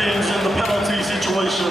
who's in the penalty situation.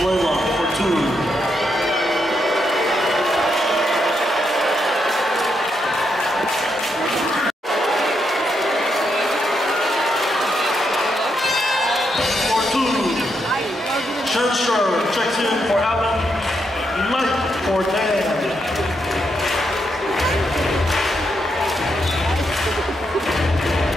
Blaylock for two. Shenster checks in for Allen. Light for.